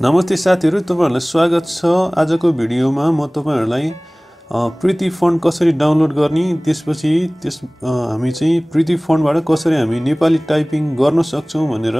नमस्ते साथीहरू तपाईँहरूलाई स्वागत छ। आजको भिडियोमा म तपाईँहरूलाई प्रीति फन्ड कसरी डाउनलोड गर्ने त्यसपछि त्यस हामी चाहिँ प्रीति फन्डबाट कसरी हामी नेपाली टाइपिङ गर्न सक्छौँ भनेर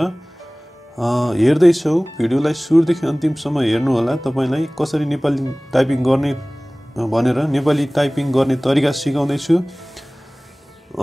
हेर्दैछौँ। भिडियोलाई सुरुदेखि अन्तिमसम्म हेर्नुहोला। तपाईँलाई कसरी नेपाली टाइपिङ गर्ने भनेर नेपाली टाइपिङ गर्ने तरिका सिकाउँदैछु।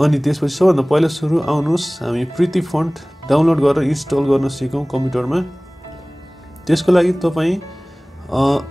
अनि त्यसपछि सबभन्दा पहिला सुरु आउनुहोस्। हामी प्रीति फन्ट डाउनलोड गरेर इन्स्टल गर्न सिकौँ कम्प्युटरमा। त्यसको लागि तपाईँ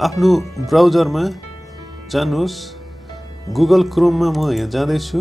आफ्नो ब्राउजरमा जानुहोस्। गुगल क्रोममा म यहाँ जाँदैछु।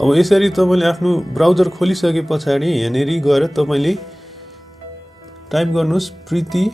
अब यसरी तपाईँले आफ्नो ब्राउजर खोलिसके पछाडि यहाँनिर गएर तपाईँले टाइप गर्नुहोस् प्रीति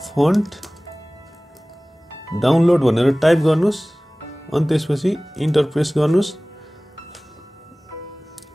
फन्ट डाउनलोड भनेर टाइप गर्नुहोस् अनि त्यसपछि इन्टर प्रेस गर्नुहोस्।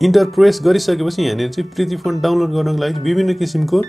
इन्टर प्रेस गरिसकेपछि यहाँनिर चाहिँ प्रीति फन्ड डाउनलोड गर्नको लागि विभिन्न किसिमको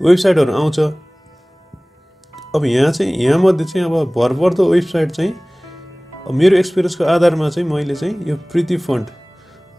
वेबसाइटहरू आउँछ। अब यहाँ चाहिँ यहाँमध्ये चाहिँ अब भरपर्दो वेबसाइट चाहिँ मेरो एक्सपिरियन्सको आधारमा चाहिँ मैले चाहिँ यो प्रीति फन्ड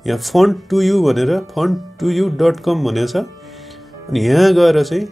यहाँ फन्ड टु यु भनेर font to you dot com भनेको छ। अनि यहाँ गएर चाहिँ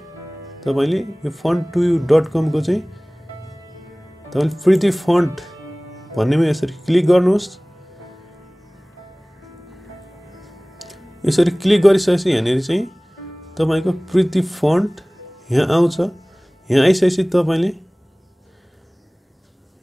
तपाईँले यो फन्ड टु यु डट कमको चाहिँ तपाईँले प्रीति फन्ट भन्नेमा यसरी क्लिक गर्नुहोस्। यसरी क्लिक गरिसकेपछि यहाँनिर चाहिँ तपाईँको प्रीति फन्ट यहाँ आउँछ। यहाँ आइसकेपछि तपाईँले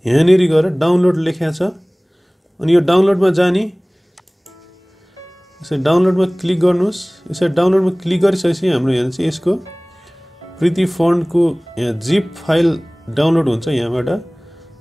यहाँनिर गएर डाउनलोड लेखा छ। अनि यो डाउनलोडमा जाने यसरी डाउनलोडमा क्लिक गर्नुहोस्। यसरी डाउनलोडमा क्लिक गरिसकेपछि हाम्रो यहाँ चाहिँ यसको प्रीति फन्डको यहाँ जिप फाइल डाउनलोड हुन्छ यहाँबाट।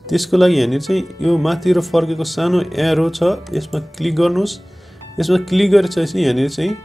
त्यसको लागि यहाँनिर चाहिँ यो माथितिर फर्केको सानो एरो छ यसमा क्लिक गर्नुहोस्। यसमा क्लिक गरिसकेपछि यहाँनिर चाहिँ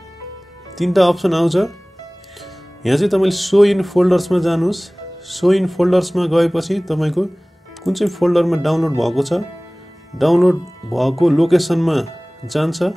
तिनवटा अप्सन आउँछ। यहाँ चाहिँ तपाईँले सो इन फोल्डर्समा जानुहोस्। सो इन फोल्डर्समा गएपछि तपाईँको कुन चाहिँ फोल्डरमा डाउनलोड भएको छ डाउनलोड भएको लोकेसनमा जान्छ। अनि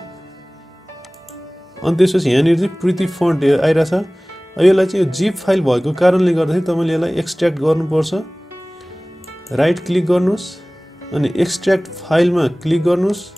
त्यसपछि यहाँनिर चाहिँ प्रीति फन्ट आइरहेछ। यसलाई चाहिँ यो जिप फाइल भएको कारणले गर्दाखेरि तपाईँले यसलाई एक्सट्र्याक्ट गर्नुपर्छ। राइट क्लिक गर्नुहोस् अनि एक्सट्र्याक्ट फाइलमा क्लिक गर्नुहोस्।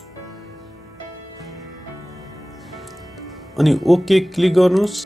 अनि ओके क्लिक गर्नुहोस्।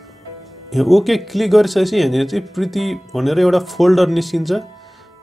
ओके क्लिक गरिसकेपछि यहाँनिर चाहिँ प्रीति भनेर एउटा फोल्डर निस्किन्छ।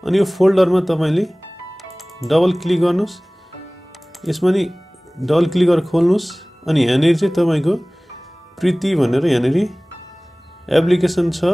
अनि यो फोल्डरमा तपाईँले डबल क्लिक गर्नुहोस्। यसमा नि डबल क्लिक गरेर खोल्नुहोस्। अनि यहाँनिर चाहिँ तपाईँको प्रीति भनेर यहाँनिर एप्लिकेसन छ।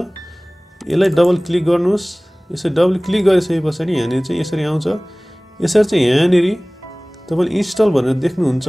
यसलाई डबल क्लिक गर्नुहोस्। यसरी डबल क्लिक गरिसके पछाडि यहाँनिर चाहिँ यसरी आउँछ। यसरी चाहिँ यहाँनिर तपाईँले इन्स्टल भनेर देख्नुहुन्छ।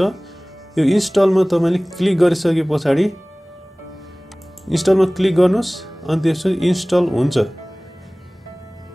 यो इन्स्टलमा तपाईँले क्लिक गरिसके पछाडि इन्स्टलमा क्लिक गर्नुहोस् अनि त्यसपछि इन्स्टल हुन्छ।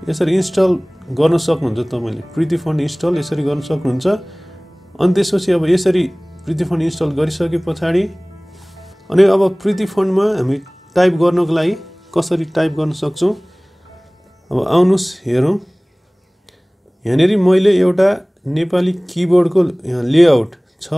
यसरी इन्स्टल गर्न सक्नुहुन्छ तपाईँले। प्रीति फन्ड इन्स्टल यसरी गर्न सक्नुहुन्छ। अनि त्यसपछि अब यसरी प्रीति फन्ड इन्स्टल गरिसके पछाडि अनि अब प्रीति फन्डमा हामी टाइप गर्नको लागि कसरी टाइप गर्न सक्छौँ? अब आउनुहोस् हेरौँ। यहाँनिर मैले एउटा नेपाली किबोर्डको लेआउट छ।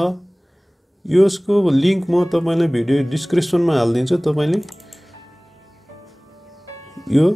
यसको लिङ्क म तपाईँलाई भिडियो डिस्क्रिप्सनमा हालिदिन्छु तपाईँले। यो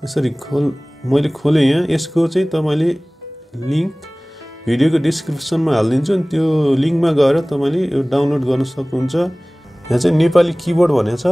यसरी खोल मैले खोलेँ यहाँ यसको चाहिँ तपाईँले लिङ्क भिडियोको डिस्क्रिप्सनमा हालिदिन्छु अनि त्यो लिङ्कमा गएर तपाईँले यो डाउनलोड गर्न सक्नुहुन्छ। यहाँ चाहिँ नेपाली किबोर्ड भनेको छ।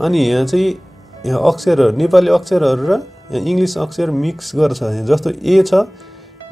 अनि यहाँ चाहिँ यहाँ अक्षरहरू नेपाली अक्षरहरू र यहाँ इङ्ग्लिस अक्षर मिक्स गरेर छ यहाँ जस्तो ए छ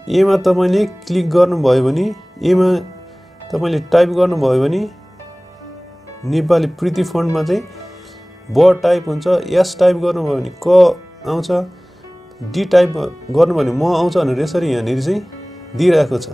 एमा तपाईँले क्लिक गर्नुभयो भने एमा तपाईँले टाइप गर्नुभयो भने नेपाली प्रीति फन्डमा चाहिँ ब टाइप हुन्छ एस टाइप गर्नुभयो भने क आउँछ डी टाइप गर्नुभयो भने म आउँछ भनेर यसरी यहाँनिर चाहिँ दिइरहेको छ।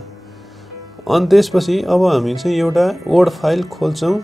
अनि त्यसपछि अब हामी चाहिँ एउटा वर्ड फाइल खोल्छौँ।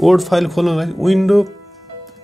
वर्ड फाइल खोल्नको लागि विन्डो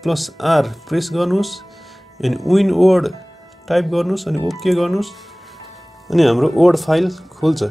प्लस आर प्रेस गर्नुहोस् अनि विन वर्ड टाइप गर्नुहोस् अनि ओके गर्नुहोस् अनि हाम्रो वर्ड फाइल खोल्छ।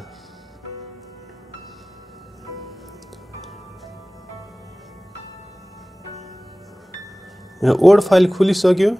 यहाँ वर्ड फाइल खुलिसक्यो।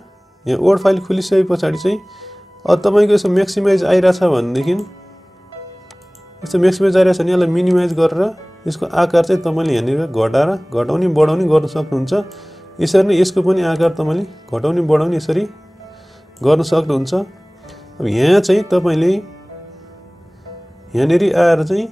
यहाँ वर्ड फाइल खुलिसके पछाडि चाहिँ अब तपाईँको यसो म्याक्सिमाइज आइरहेछ भनेदेखि यस्तो म्याक्सिमाइज आइरहेछ भने यसलाई मिनिमाइज गरेर यसको आकार चाहिँ तपाईँले यहाँनिर घटाएर घटाउने बढाउने गर्न सक्नुहुन्छ। यसरी नै यसको पनि आकार तपाईँले घटाउने बढाउने यसरी गर्न सक्नुहुन्छ। अब यहाँ चाहिँ तपाईँले यहाँनिर आएर चाहिँ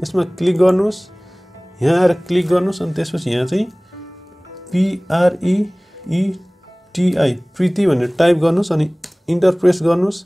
यसमा क्लिक गर्नुहोस्। यहाँ आएर क्लिक गर्नुहोस् अनि त्यसपछि यहाँ चाहिँ पिआरइइटिआई प्रीति भनेर टाइप गर्नुहोस् अनि इन्टर प्रेस गर्नुहोस्।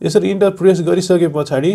यसरी इन्टर प्रेस गरिसके पछाडि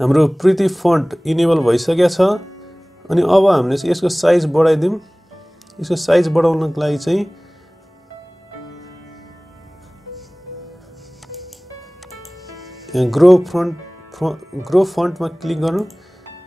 हाम्रो प्रीति फन्ट इनेबल भइसकेको छ अनि अब हामीले चाहिँ यसको साइज बढाइदिउँ। यसको साइज बढाउनको लागि चाहिँ ग्रो फ्रन्ट फ्र ग्रो फन्टमा क्लिक गर्नु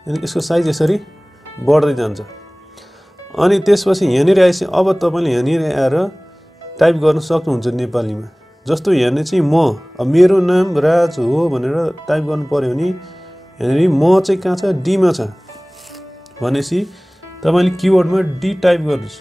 अनि यसको साइज यसरी बढ्दै जान्छ। अनि त्यसपछि यहाँनिर आएपछि अब तपाईँले यहाँनिर आएर टाइप गर्न सक्नुहुन्छ नेपालीमा। जस्तो यहाँनिर चाहिँ म मेरो नाम राज हो भनेर टाइप गर्नु पऱ्यो भने यहाँनिर म चाहिँ कहाँ छ? डीमा छ। भनेपछि तपाईँले किबोर्डमा डी टाइप गर्नुहोस्।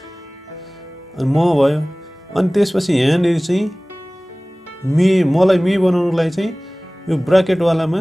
अनि म भयो। अनि त्यसपछि यहाँनिर चाहिँ मे मलाई मे बनाउनुको लागि चाहिँ यो ब्राकेटवालामा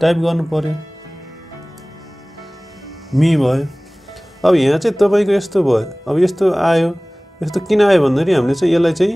टाइप गर्नु पऱ्यो मी भयो। अब यहाँ चाहिँ तपाईँको यस्तो भयो। अब यस्तो आयो यस्तो किन आयो भन्दाखेरि हामीले चाहिँ यसलाई चाहिँ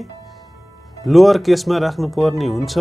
लोवर केसमा राख्नुपर्ने हुन्छ।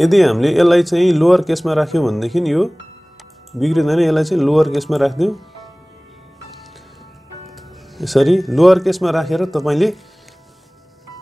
यदि हामीले यसलाई चाहिँ लोवर केसमा राख्यौँ भनेदेखि यो बिग्रिँदैन यसलाई चाहिँ लोवर केसमा राखिदिउँ। यसरी लोवर केसमा राखेर तपाईँले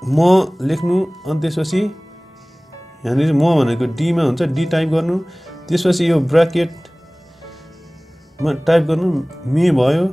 म लेख्नु अनि त्यसपछि यहाँनिर म भनेको डीमा हुन्छ डी टाइप गर्नु। त्यसपछि यो ब्राकेटमा टाइप गर्नु मे भयो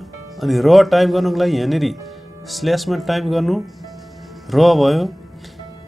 अनि र टाइप गर्नुको लागि यहाँनिर स्ल्यासमा टाइप गर्नु र भयो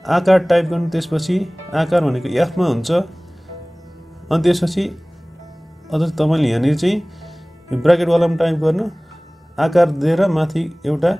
आकार टाइप गर्नु त्यसपछि आकार भनेको एफमा हुन्छ अनि त्यसपछि अझ तपाईँले यहाँनिर चाहिँ ब्राकेटवालामा टाइप गर्नु आकार दिएर माथि एउटा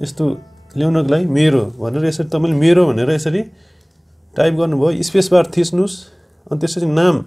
यस्तो ल्याउनको लागि मेरो भनेर यसरी तपाईँले मेरो भनेर यसरी टाइप गर्नुभयो। स्पेस बार थिच्नुहोस् अनि त्यसपछि नाम।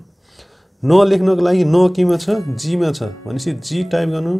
न लेख्नको लागि न केमा छ जीमा छ। भनेपछि जी टाइप गर्नु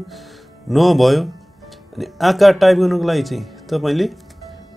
न भयो। अनि आकार टाइप गर्नुको लागि चाहिँ तपाईँले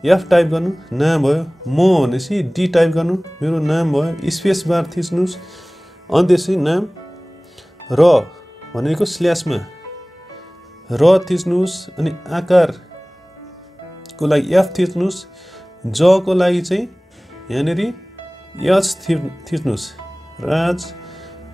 एफ टाइप गर्नु नाम भयो म भनेपछि डी टाइप गर्नु मेरो नाम भयो स्पेस बार थिच्नुहोस्। अनि त्यसपछि नाम र भनेको स्ल्यासमा र थिच्नुहोस् अनि आकारको लागि एफ थिच्नुहोस्। जको लागि चाहिँ यहाँनिर यच थि थिच्नुहोस्। राज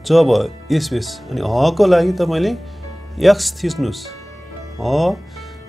ज भयो स्पेस अनि हको लागि तपाईँले एक्स थिच्नुहोस्। ह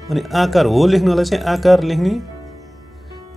अनि आकार हो लेख्नलाई चाहिँ आकार लेख्ने।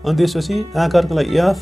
अनि त्यसपछि आकारको लागि एफ।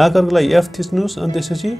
आकारको लागि एफ थिच्नुहोस् अनि त्यसपछि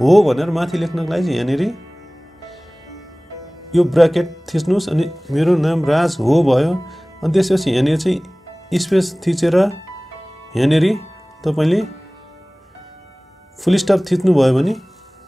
हो भनेर माथि लेख्नको लागि चाहिँ यहाँनिर यो ब्राकेट थिच्नुहोस् अनि मेरो नाम राज हो भयो। अनि त्यसपछि यहाँनिर चाहिँ स्पेस थिचेर यहाँनिर तपाईँले फुल स्टप थिच्नुभयो भने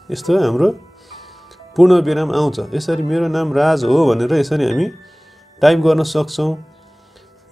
यस्तो हाम्रो पूर्ण विराम आउँछ। यसरी मेरो नाम राज हो भनेर यसरी हामी टाइप गर्न सक्छौँ।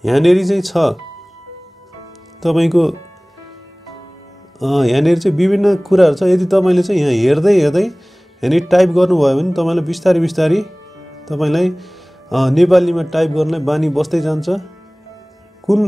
यहाँनिर चाहिँ छ। तपाईँको यहाँनिर चाहिँ विभिन्न कुराहरू छ। यदि तपाईँले चाहिँ यहाँ हेर्दै हेर्दै यहाँनिर टाइप गर्नुभयो भने तपाईँलाई बिस्तारै बिस्तारै तपाईँलाई नेपालीमा टाइप गर्नलाई बानी बस्दै जान्छ। कुन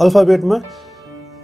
अल्फाबेटमा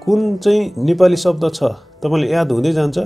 कुन चाहिँ नेपाली शब्द छ? तपाईँले याद हुँदै जान्छ।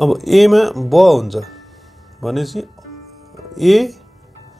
अब एमा ब हुन्छ। भनेपछि ए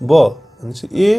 ब। भनेपछि ए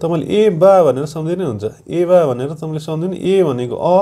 तपाईँले ए बा भनेर सम्झिनै हुन्छ। ए बा भनेर तपाईँले सम्झिनु ए भनेको अ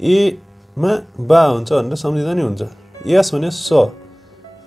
एमा बा हुन्छ भनेर सम्झिँदा नि हुन्छ। यस भने स।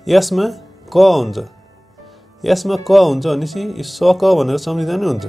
यसमा क हुन्छ। यसमा क हुन्छ भनेपछि स क भनेर सम्झिँदा नि हुन्छ।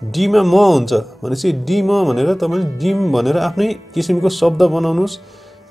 डीमा म हुन्छ भनेपछि डिम भनेर तपाईँले डिम भनेर आफ्नै किसिमको शब्द बनाउनुहोस्।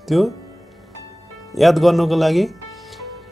त्यो याद गर्नको लागि।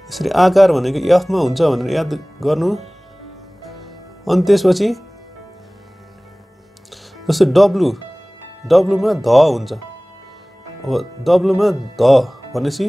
यसरी आकार भनेको एफमा हुन्छ भनेर याद गर्नु। अनि त्यसपछि जस्तै डब्लु डब्लुमा ध हुन्छ। अब डब्लुमा ध भनेपछि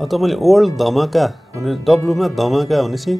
अब तपाईँले ओल्ड धमाका भनेर डब्लुमा धमाका भनेपछि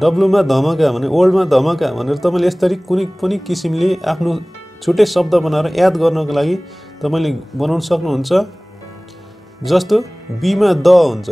डब्लुमा धमाका भने ओल्डमा धमाका भनेर तपाईँले यसरी कुनै पनि किसिमले आफ्नो छुट्टै शब्द बनाएर याद गर्नको लागि तपाईँले बनाउन सक्नुहुन्छ। जस्तो बीमा द हुन्छ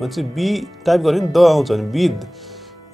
भनेपछि बी टाइप गऱ्यो भने द आउँछ भने बिद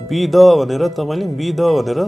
बी द भनेर तपाईँले बी द भनेर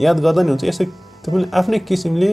याद गर्दा नि हुन्छ। यसरी तपाईँले आफ्नै किसिमले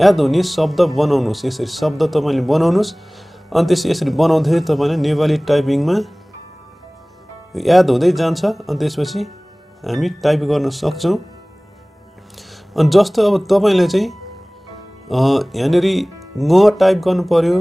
याद हुने शब्द बनाउनुहोस् यसरी शब्द तपाईँले बनाउनुहोस्। अनि त्यसरी यसरी बनाउँदाखेरि तपाईँले नेपाली टाइपिङमा याद हुँदै जान्छ। अनि त्यसपछि हामी टाइप गर्न सक्छौँ। अनि जस्तो अब तपाईँलाई चाहिँ यहाँनिर ङ टाइप गर्नु पऱ्यो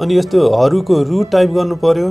अनि यस्तो हरूको रु टाइप गर्नु पर्यो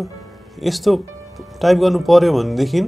यस्तो टाइप गर्नु पर्यो भनेदेखि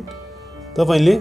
तपाईँले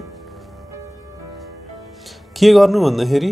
के गर्नु भन्दाखेरि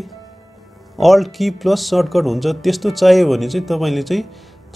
अल्ट कि प्लस सर्टकट हुन्छ त्यस्तो चाहियो भने चाहिँ तपाईँले चाहिँ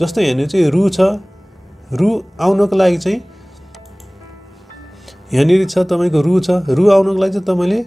जस्तो यहाँनिर चाहिँ रु छ रु आउनको लागि चाहिँ यहाँनिर छ तपाईँको रु छ। रु आउनको लागि चाहिँ तपाईँले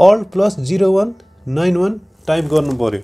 alt plus zero one nine one type गर्नु पऱ्यो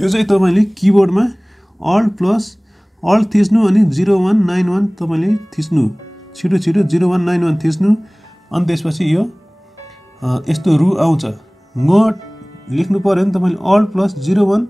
यो चाहिँ तपाईँले किबोर्डमा अल्ट प्लस अल्ट थिच्नु अनि जिरो वान नाइन वान तपाईँले थिच्नु। छिटो छिटो जिरो वान नाइन वान थिच्नु। अनि त्यसपछि यो यस्तो रु आउँछ। म लेख्नु पऱ्यो भने तपाईँले alt plus zero one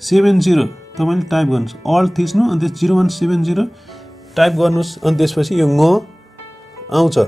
seven zero तपाईँले टाइप गर्नुहोस्। अल्ट थिच्नु अनि त्यस zero one seven zero type गर्नुहोस्। अनि त्यसपछि यो ङ आउँछ।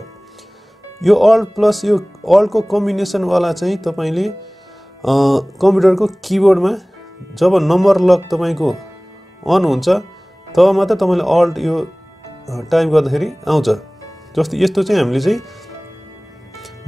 यो अल्ट प्लस यो अल्टको कम्बिनेसनवाला चाहिँ तपाईँले कम्प्युटरको किबोर्डमा जब नम्बर लक तपाईँको अन हुन्छ तब मात्र तपाईँले अल्ट यो टाइप गर्दाखेरि आउँछ। जस्तो यस्तो चाहिँ हामीले चाहिँ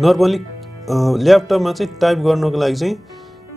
नर्मली ल्यापटपमा चाहिँ टाइप गर्नको लागि चाहिँ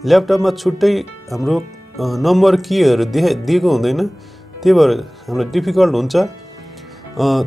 ल्यापटपमा छुट्टै हाम्रो नम्बर किहरू देखा दिएको हुँदैन। त्यही भएर हामीलाई डिफिकल्ट हुन्छ।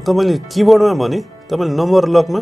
तपाईँले किबोर्डमा भने तपाईँले नम्बर लकमा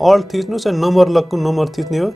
अल्ट थिच्नुहोस् अनि नम्बर लकको नम्बर थिच्ने हो।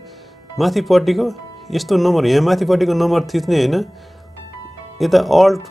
माथिपट्टिको यस्तो नम्बर यहाँ माथिपट्टिको नम्बर थिच्ने होइन। यता अल्ट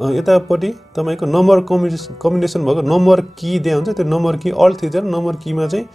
यतापट्टि तपाईँको नम्बर कम्बिनेसन कम्बिनेसन भएको नम्बर कि दिया हुन्छ। त्यो नम्बर कि अल्ट थिचेर नम्बर किमा चाहिँ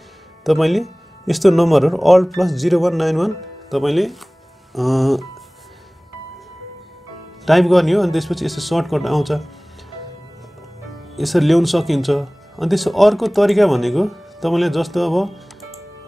तपाईँले यस्तो नम्बरहरू alt plus zero one nine one तपाईँले टाइप गर्ने हो। अनि त्यसपछि यसो सर्टकट आउँछ। यसरी ल्याउन सकिन्छ। अनि त्यसो अर्को तरिका भनेको तपाईँलाई जस्तो अब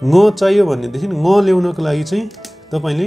ङ चाहियो भनेदेखि ङ ल्याउनको लागि चाहिँ तपाईँले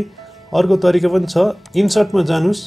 अर्को तरिका पनि छ। इन्सर्टमा जानुहोस्।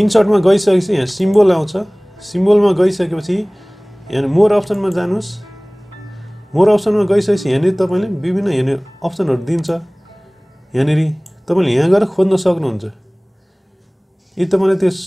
इन्सर्टमा गइसकेपछि यहाँ सिम्बल आउँछ। सिम्बलमा गइसकेपछि यहाँ मोर अप्सनमा जानुहोस्। मोर अप्सनमा गइसकेपछि यहाँनिर तपाईँले विभिन्न यहाँनिर अप्सनहरू दिन्छ। यहाँनिर तपाईँले यहाँ गएर खोज्न सक्नुहुन्छ। यदि तपाईँलाई त्यस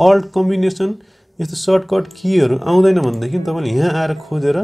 अल्ट कम्बिनेसन यस्तो सर्टकट किहरू आउँदैन भनेदेखि तपाईँले यहाँ आएर खोजेर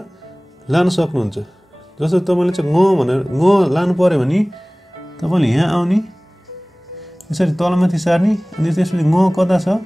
लान सक्नुहुन्छ। जस्तो तपाईँले चाहिँ ङ भनेर ङ लानु पऱ्यो भने तपाईँले यहाँ आउने यसरी तलमाथि सार्ने अनि त्यसपछि ङ कता छ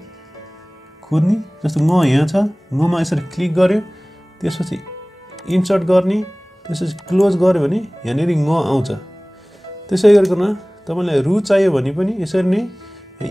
खोज्ने जस्तो ङ यहाँ छ ङमा यसरी क्लिक गऱ्यो त्यसपछि इन्सर्ट गर्ने त्यसपछि क्लोज गऱ्यो भने यहाँनिर ङ आउँछ। त्यसै गरिकन तपाईँलाई रु चाहियो भने पनि यसरी नै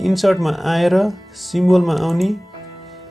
इन्सर्टमा आएर सिम्बलमा आउने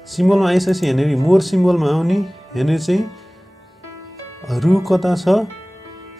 सिम्बलमा आइसकेपछि यहाँनिर मोर सिम्बलमा आउने यहाँनिर चाहिँ रु कता छ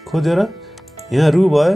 खोजेर यहाँ रु भयो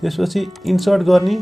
त्यसपछि इन्सर्ट गर्ने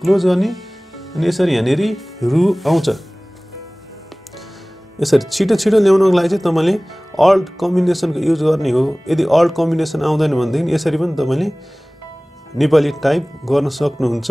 क्लोज गर्ने अनि यसरी यहाँनिर रु आउँछ। यसरी छिटो छिटो ल्याउनको लागि चाहिँ तपाईँले अल्ट कम्बिनेसनको युज गर्ने हो। यदि अल्ट कम्बिनेसन आउँदैन भनेदेखि यसरी पनि तपाईँले नेपाली टाइप गर्न सक्नुहुन्छ।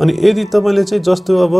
अनि यदि तपाईँले चाहिँ जस्तो अब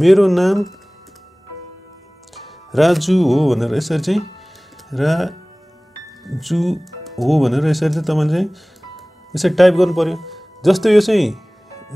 मेरो नाम राजु हो भनेर यसरी चाहिँ राजु हो भनेर यसरी चाहिँ तपाईँले चाहिँ यसरी टाइप गर्नु पऱ्यो जस्तो यो चाहिँ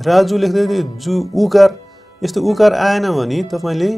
राजु लेख्दै जु उकार। यस्तो उकार आएन भने तपाईँले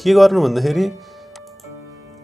के गर्नु भन्दाखेरि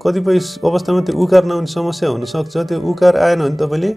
कतिपय अवस्थामा त्यो उकार नआउने समस्या हुनसक्छ। त्यो उकार आएन भने तपाईँले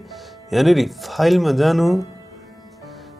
यहाँनिर फाइलमा जानु।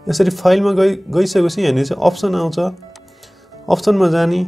यसरी फाइलमा गइ गइसकेपछि यहाँनिर चाहिँ अप्सन आउँछ। अप्सनमा जाने।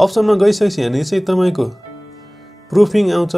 अप्सनमा गइसकेपछि यहाँनिर चाहिँ तपाईँको प्रुफिङ आउँछ।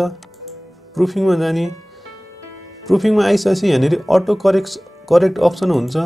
प्रुफिङमा जाने। प्रुफिङमा आइसकेपछि यहाँनिर अटो करेक्ट करेक्ट अप्सन हुन्छ।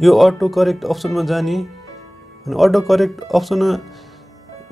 यो अटो करेक्ट अप्सनमा जाने। अनि अटो करेक्ट अप्सनमा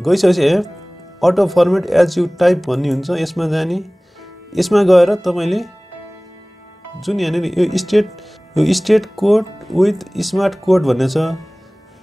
गइसकेपछि auto format as you type भन्ने हुन्छ यसमा जाने। यसमा गएर तपाईँले जुन यहाँनिर यो स्टेट यो straight quotes with smart quotes भन्ने छ।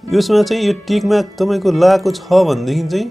यसमा चाहिँ यो टिकमा तपाईँको लगाएको छ भनेदेखि चाहिँ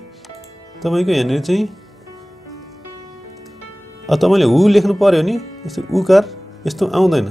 तपाईँको यहाँनिर चाहिँ तपाईँले हु लेख्नु पऱ्यो भने यस्तो उकार यस्तो आउँदैन।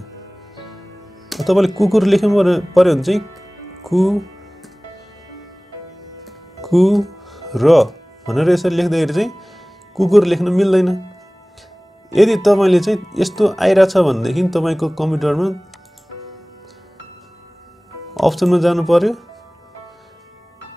तपाईँले कुकुर लेख्नु पर्यो पऱ्यो भने चाहिँ कु कु र भनेर यसरी लेख्दाखेरि चाहिँ कुकुर लेख्न मिल्दैन। यदि तपाईँले चाहिँ यस्तो आइरहेछ भनेदेखि तपाईँको कम्प्युटरमा अप्सनमा जानु पऱ्यो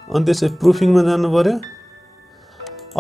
अनि त्यसपछि प्रुफिङमा जानु पऱ्यो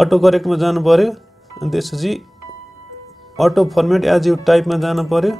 अटो करेक्टमा जानु पऱ्यो अनि त्यसपछि अटो फर्मेट एज यु टाइपमा जानु पऱ्यो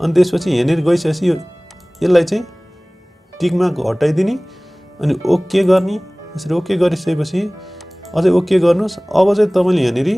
अनि त्यसपछि यहाँनिर गइसकेपछि यो यसलाई चाहिँ टिक मार्क हटाइदिने अनि ओके गर्ने यसरी ओके गरिसकेपछि अझै ओके गर्नुहोस्। अब चाहिँ तपाईँले यहाँनिर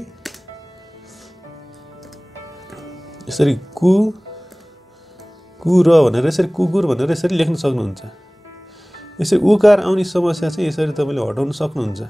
यसरी कु कु र भनेर यसरी कुकुर भनेर यसरी लेख्न सक्नुहुन्छ। यसरी उकार आउने समस्या चाहिँ यसरी तपाईँले हटाउन सक्नुहुन्छ।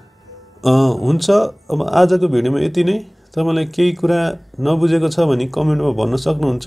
हुन्छ अब आजको भिडियोमा यति नै। तपाईँलाई केही कुरा नबुझेको छ भने कमेन्टमा भन्न सक्नुहुन्छ।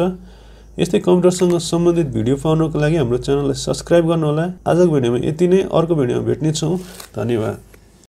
यस्तै कम्प्युटरसँग सम्बन्धित भिडियो पाउनको लागि हाम्रो च्यानललाई सब्सक्राइब गर्नुहोला। आजको भिडियोमा यति नै। अर्को भिडियोमा भेट्नेछौँ। धन्यवाद।